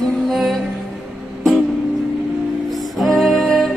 зі все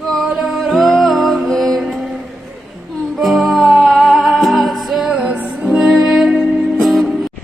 кольорове, бачила сни.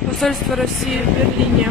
Посольство Росії в Берліні.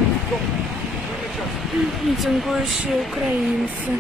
Мітингуючі українці.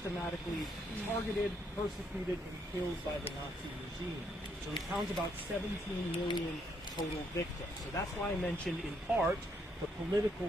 Systematically targeted, persecuted, and killed by the Nazi regime. So it counts about 17 million total victims. So that's why I mentioned in part the political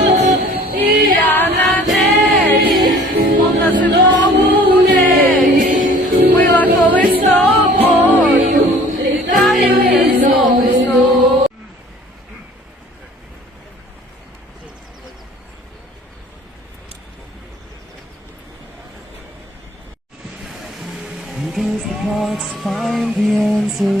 Against the clocks, find the answer.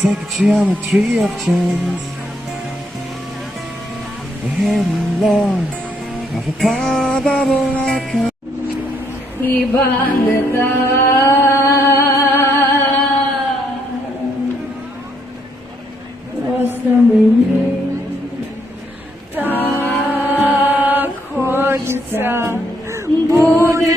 Take a geometry of chance. The hidden law of a power that will not come. Iba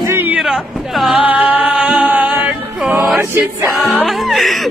Діра, так хочеться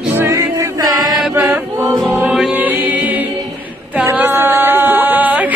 жити в тебе в полоні. Так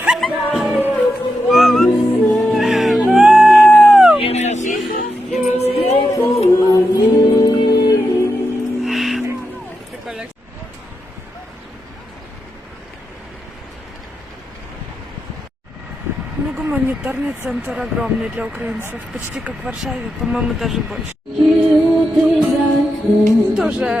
Ну, гуманитарный центр огромный для украинцев. Почти как в Варшаве, по-моему, даже больше. Кілти замкнув Тоже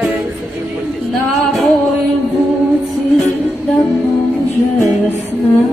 на вулиці давно вже весна.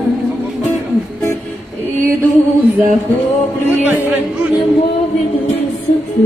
Іду захоплює, немов від висоти.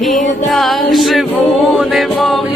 І так живу, немов